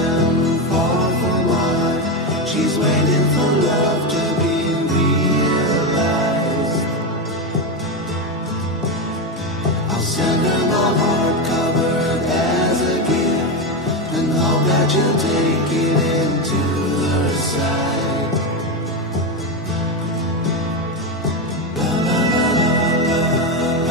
myself